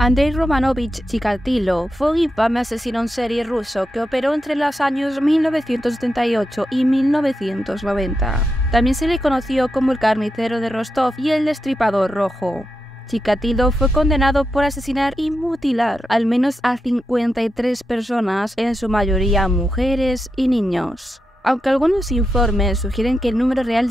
Andrei Romanovich Chikatilo fue un infame asesino en serie ruso que operó entre los años 1978 y 1990. También se le conoció como el carnicero de Rostov y el destripador rojo. Chikatilo fue condenado por asesinar y mutilar al menos a 53 personas, en su mayoría mujeres y niños. Aunque algunos informes sugieren que el número real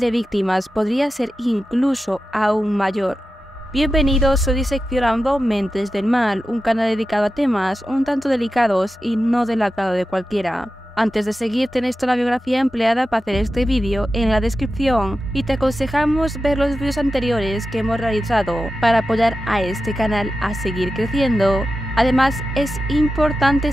de víctimas podría ser incluso aún mayor. Bienvenidos, soy Diseccionando Mentes del Mal, un canal dedicado a temas un tanto delicados y no del lado de cualquiera. Antes de seguir tenéis toda la biografía empleada para hacer este vídeo en la descripción y te aconsejamos ver los vídeos anteriores que hemos realizado para apoyar a este canal a seguir creciendo. Además es importante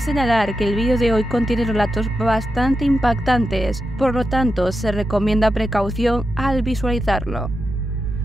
señalar que el vídeo de hoy contiene relatos bastante impactantes, por lo tanto se recomienda precaución al visualizarlo.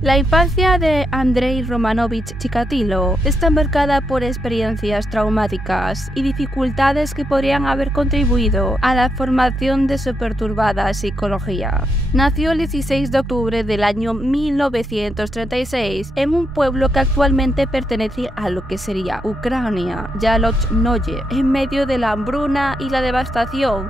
La infancia de Andrei Romanovich Chikatilo está marcada por experiencias traumáticas y dificultades que podrían haber contribuido a la formación de su perturbada psicología. Nació el 16 de octubre del año 1936 en un pueblo que actualmente pertenece a lo que sería Ucrania, Yalochnoye, en medio de la hambruna y la devastación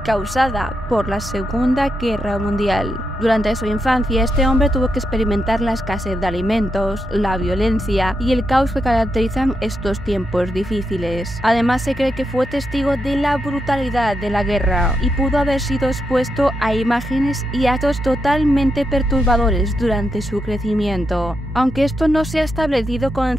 causada por la Segunda Guerra Mundial. Durante su infancia, este hombre tuvo que experimentar la escasez de alimentos, la violencia y el caos que caracterizan estos tiempos difíciles. Además, se cree que fue testigo de la brutalidad de la guerra y pudo haber sido expuesto a imágenes y actos totalmente perturbadores durante su crecimiento. Aunque esto no se ha establecido con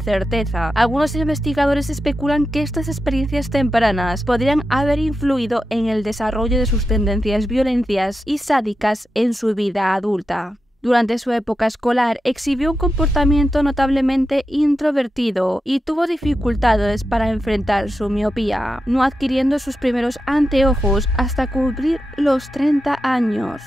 certeza, algunos investigadores especulan que estas experiencias tempranas podrían haber influido en el desarrollo de sus tendencias violencias y sádicas en su vida adulta. Durante su época escolar exhibió un comportamiento notablemente introvertido y tuvo dificultades para enfrentar su miopía, no adquiriendo sus primeros anteojos hasta cumplir los 30 años.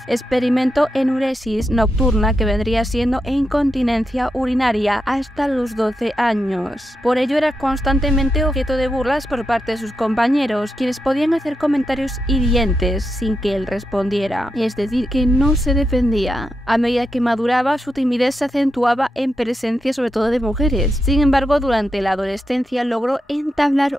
Experimentó enuresis nocturna que vendría siendo incontinencia urinaria hasta los 12 años. Por ello era constantemente objeto de burlas por parte de sus compañeros, quienes podían hacer comentarios hirientes sin que él respondiera, es decir, que no se defendía. A medida que maduraba, su timidez se acentuaba en presencia sobre todo de mujeres. Sin embargo, durante la adolescencia logró entablar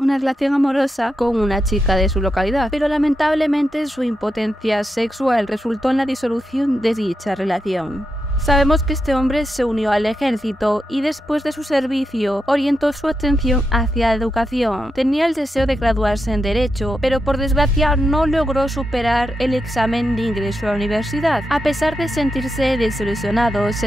una relación amorosa con una chica de su localidad, pero lamentablemente su impotencia sexual resultó en la disolución de dicha relación. Sabemos que este hombre se unió al ejército y después de su servicio orientó su atención hacia la educación. Tenía el deseo de graduarse en Derecho, pero por desgracia no logró superar el examen de ingreso a la universidad. A pesar de sentirse desilusionado, se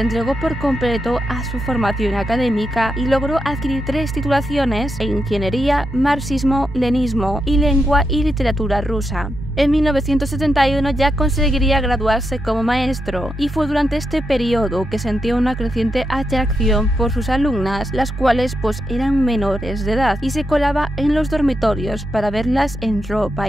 entregó por completo a su formación académica y logró adquirir tres titulaciones en Ingeniería, Marxismo, Lenismo y Lengua y Literatura rusa. En 1971 ya conseguiría graduarse como maestro y fue durante este periodo que sentía una creciente atracción por sus alumnas, las cuales pues eran menores de edad y se colaba en los dormitorios para verlas en ropa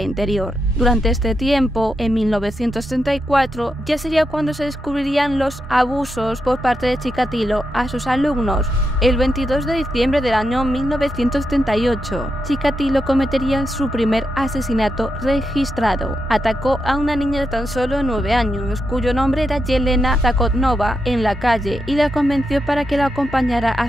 interior. Durante este tiempo, en 1974, ya sería cuando se descubrirían los abusos por parte de Chikatilo a sus alumnos. El 22 de diciembre del año 1938, Chikatilo cometería su primer asesinato registrado Atacó a una niña de tan solo 9 años, cuyo nombre era Yelena Zakotnova, en la calle y la convenció para que la acompañara a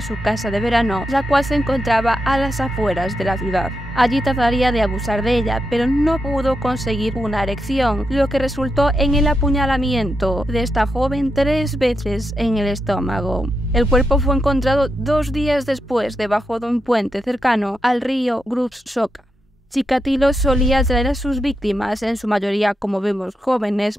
su casa de verano, la cual se encontraba a las afueras de la ciudad. Allí trataría de abusar de ella, pero no pudo conseguir una erección, lo que resultó en el apuñalamiento de esta joven tres veces en el estómago. El cuerpo fue encontrado dos días después debajo de un puente cercano al río Grubsoka. Chikatilo solía traer a sus víctimas, en su mayoría como vemos jóvenes,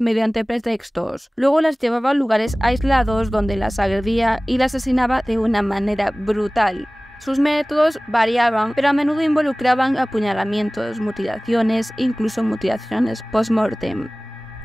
mediante pretextos. Luego las llevaba a lugares aislados donde las agredía y las asesinaba de una manera brutal. Sus métodos variaban, pero a menudo involucraban apuñalamientos, mutilaciones, incluso mutilaciones post-mortem.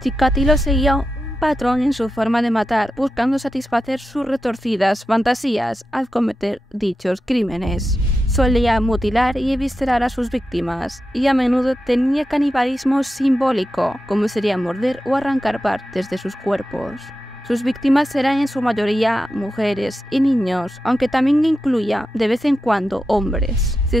Chikatilo seguía patrón en su forma de matar, buscando satisfacer sus retorcidas fantasías al cometer dichos crímenes. Solía mutilar y eviscerar a sus víctimas, y a menudo tenía canibalismo simbólico, como sería morder o arrancar partes de sus cuerpos. Sus víctimas eran en su mayoría mujeres y niños, aunque también incluía de vez en cuando hombres. Se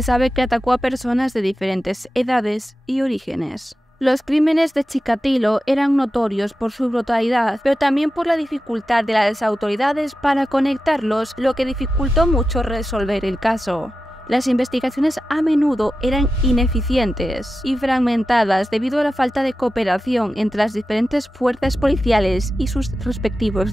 sabe que atacó a personas de diferentes edades y orígenes. Los crímenes de Chikatilo eran notorios por su brutalidad, pero también por la dificultad de las autoridades para conectarlos, lo que dificultó mucho resolver el caso. Las investigaciones a menudo eran ineficientes y fragmentadas debido a la falta de cooperación entre las diferentes fuerzas policiales y sus respectivos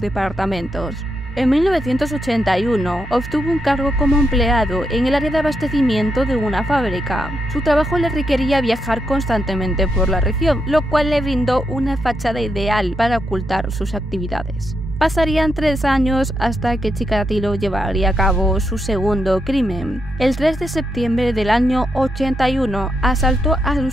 departamentos. En 1981 obtuvo un cargo como empleado en el área de abastecimiento de una fábrica. Su trabajo le requería viajar constantemente por la región, lo cual le brindó una fachada ideal para ocultar sus actividades. Pasarían tres años hasta que Chikatilo llevaría a cabo su segundo crimen. El 3 de septiembre del año 81 asaltó a su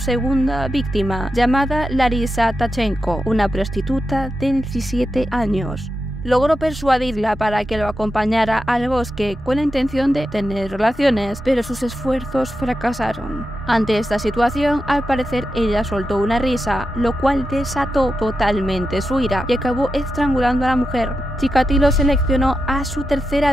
segunda víctima, llamada Larisa Tachenko, una prostituta de 17 años logró persuadirla para que lo acompañara al bosque con la intención de tener relaciones, pero sus esfuerzos fracasaron. Ante esta situación, al parecer ella soltó una risa, lo cual desató totalmente su ira y acabó estrangulando a la mujer. Chikatilo seleccionó a su tercera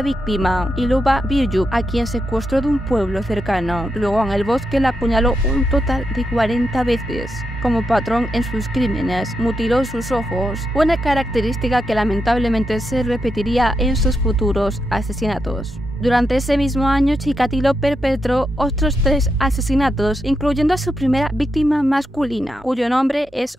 víctima, Iluba Birju, a quien secuestró de un pueblo cercano. Luego en el bosque la apuñaló un total de 40 veces. Como patrón en sus crímenes, mutiló sus ojos, una característica que lamentablemente se repetiría en sus futuros asesinatos. Durante ese mismo año, Chikatilo perpetró otros tres asesinatos, incluyendo a su primera víctima masculina, cuyo nombre es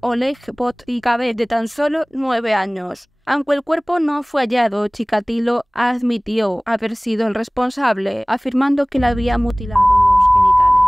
Oleg Potikabe, de tan solo nueve años. Aunque el cuerpo no fue hallado, Chikatilo admitió haber sido el responsable, afirmando que le había mutilado.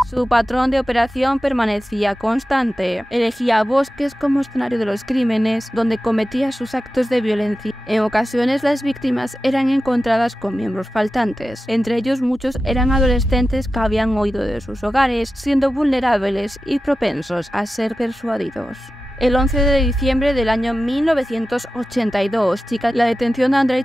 Su patrón de operación permanecía constante. Elegía bosques como escenario de los crímenes, donde cometía sus actos de violencia. En ocasiones las víctimas eran encontradas con miembros faltantes. Entre ellos muchos eran adolescentes que habían huido de sus hogares, siendo vulnerables y propensos a ser persuadidos. El 11 de diciembre del año 1982, la detención de Andrei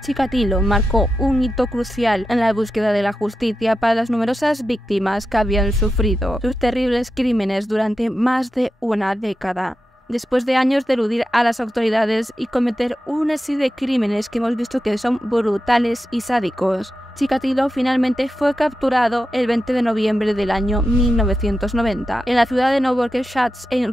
Chikatilo marcó un hito crucial en la búsqueda de la justicia para las numerosas víctimas que habían sufrido sus terribles crímenes durante más de una década después de años de eludir a las autoridades y cometer una serie de crímenes que hemos visto que son brutales y sádicos. Chikatilo finalmente fue capturado el 20 de noviembre del año 1990 en la ciudad de Novocherkassk en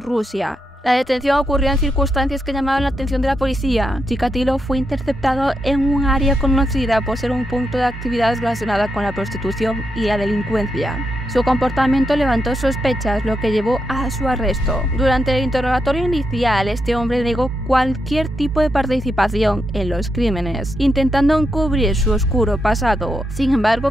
Rusia la detención ocurrió en circunstancias que llamaban la atención de la policía. Chikatilo fue interceptado en un área conocida por ser un punto de actividades relacionada con la prostitución y la delincuencia. Su comportamiento levantó sospechas, lo que llevó a su arresto. Durante el interrogatorio inicial, este hombre negó cualquier tipo de participación en los crímenes, intentando encubrir su oscuro pasado. Sin embargo,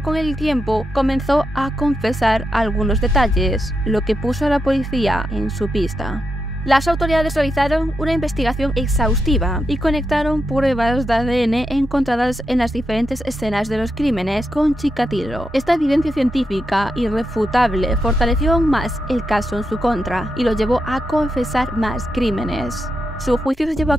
con el tiempo comenzó a confesar algunos detalles, lo que puso a la policía en su pista. Las autoridades realizaron una investigación exhaustiva y conectaron pruebas de ADN encontradas en las diferentes escenas de los crímenes con Chikatilo. Esta evidencia científica irrefutable fortaleció aún más el caso en su contra y lo llevó a confesar más crímenes. Su juicio se llevó a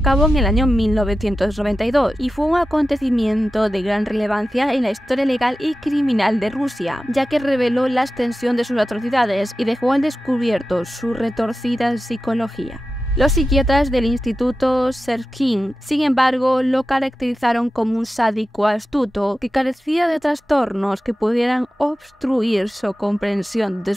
cabo en el año 1992 y fue un acontecimiento de gran relevancia en la historia legal y criminal de Rusia, ya que reveló la extensión de sus atrocidades y dejó al descubierto su retorcida psicología. Los psiquiatras del Instituto Serkin, sin embargo, lo caracterizaron como un sádico astuto que carecía de trastornos que pudieran obstruir su comprensión de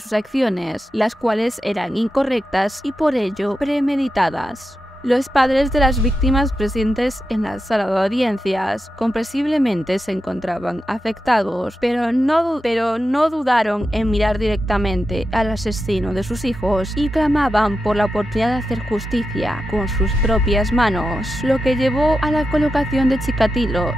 sus acciones, las cuales eran incorrectas y por ello premeditadas. Los padres de las víctimas presentes en la sala de audiencias comprensiblemente se encontraban afectados, pero no, pero no dudaron en mirar directamente al asesino de sus hijos y clamaban por la oportunidad de hacer justicia con sus propias manos, lo que llevó a la colocación de Chikatilo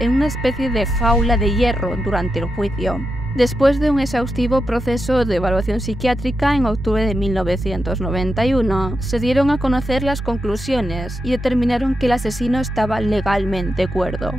en una especie de jaula de hierro durante el juicio. Después de un exhaustivo proceso de evaluación psiquiátrica en octubre de 1991, se dieron a conocer las conclusiones y determinaron que el asesino estaba legalmente cuerdo.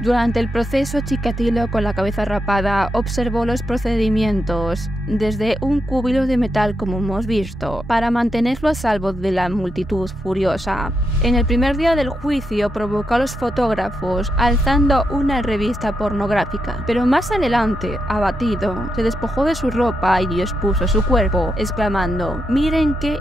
Durante el proceso, Chikatilo, con la cabeza rapada, observó los procedimientos desde un cúbilo de metal como hemos visto, para mantenerlo a salvo de la multitud furiosa. En el primer día del juicio provocó a los fotógrafos alzando una revista pornográfica, pero más adelante, abatido, se despojó de su ropa y expuso su cuerpo, exclamando, miren qué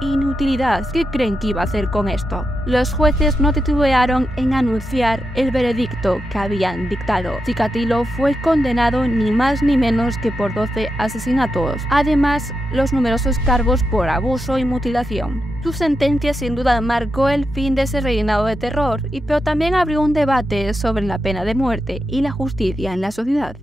inutilidad, ¿qué creen que iba a hacer con esto? Los jueces no titubearon en anunciar el veredicto que había dictado. Cicatilo fue condenado ni más ni menos que por 12 asesinatos, además los numerosos cargos por abuso y mutilación. Su sentencia sin duda marcó el fin de ese reinado de terror, y pero también abrió un debate sobre la pena de muerte y la justicia en la sociedad.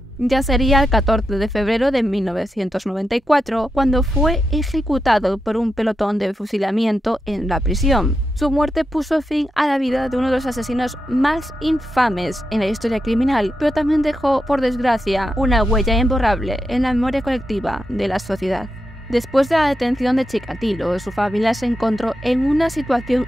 Ya sería el 14 de febrero de 1994 cuando fue ejecutado por un pelotón de fusilamiento en la prisión. Su muerte puso fin a la vida de uno de los asesinos más infames en la historia criminal, pero también dejó, por desgracia, una huella imborrable en la memoria colectiva de la sociedad. Después de la detención de Chikatilo, su familia se encontró en una situación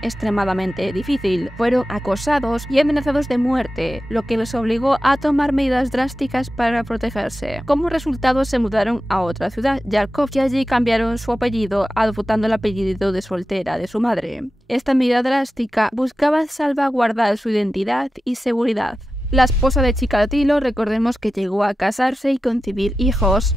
extremadamente difícil. Fueron acosados y amenazados de muerte, lo que les obligó a tomar medidas drásticas para protegerse. Como resultado, se mudaron a otra ciudad, Yarkov, y allí cambiaron su apellido, adoptando el apellido de soltera de su madre. Esta medida drástica buscaba salvaguardar su identidad y seguridad. La esposa de Chikatilo, recordemos que llegó a casarse y concebir hijos,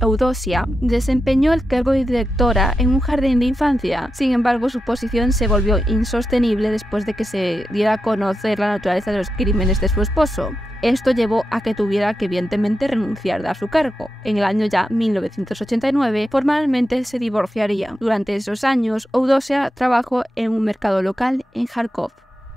Eudosia, desempeñó el cargo de directora en un jardín de infancia. Sin embargo, su posición se volvió insostenible después de que se diera a conocer la naturaleza de los crímenes de su esposo. Esto llevó a que tuviera que evidentemente renunciar a su cargo. En el año ya 1989, formalmente se divorciaría. Durante esos años, Eudosia trabajó en un mercado local en Kharkov.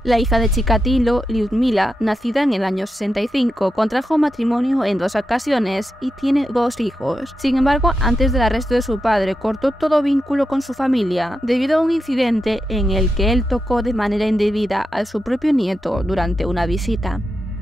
La hija de Chikatilo, Lyudmila, nacida en el año 65, contrajo matrimonio en dos ocasiones y tiene dos hijos. Sin embargo, antes del arresto de su padre, cortó todo vínculo con su familia debido a un incidente en el que él tocó de manera indebida a su propio nieto durante una visita.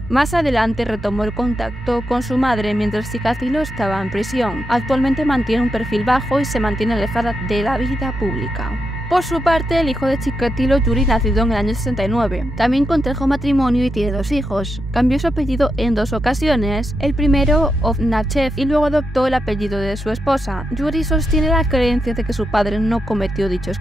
Más adelante retomó el contacto con su madre mientras Chikatilo estaba en prisión. Actualmente mantiene un perfil bajo y se mantiene alejada de la vida pública. Por su parte, el hijo de Chikatilo, Yuri, nacido en el año 69, también contrajo matrimonio y tiene dos hijos. Cambió su apellido en dos ocasiones, el primero Ovnachev y luego adoptó el apellido de su esposa. Yuri sostiene la creencia de que su padre no cometió dichos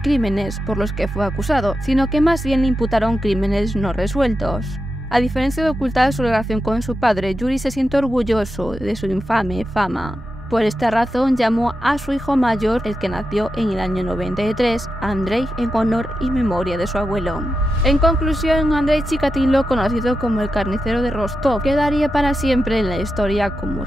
crímenes por los que fue acusado, sino que más bien le imputaron crímenes no resueltos. A diferencia de ocultar su relación con su padre, Yuri se siente orgulloso de su infame fama. Por esta razón llamó a su hijo mayor, el que nació en el año 93, Andrei, en honor y memoria de su abuelo. En conclusión, Andrei Chikatilo, conocido como el carnicero de Rostov, quedaría para siempre en la historia como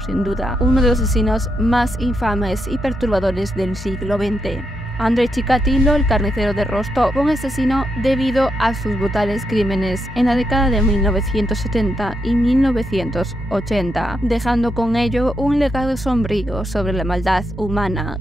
sin duda uno de los asesinos más infames y perturbadores del siglo XX. Andrei Chikatilo, el carnicero de Rostov, fue un asesino debido a sus brutales crímenes en la década de 1970 y 1980, dejando con ello un legado sombrío sobre la maldad humana.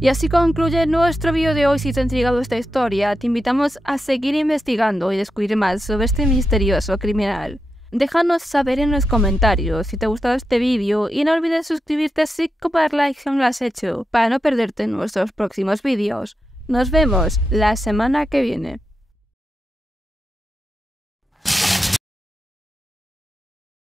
Y así concluye nuestro vídeo de hoy. Si te ha intrigado esta historia, te invitamos a seguir investigando y descubrir más sobre este misterioso criminal. Déjanos saber en los comentarios si te ha gustado este vídeo y no olvides suscribirte así como dar like si no lo has hecho para no perderte nuestros próximos vídeos. Nos vemos la semana que viene.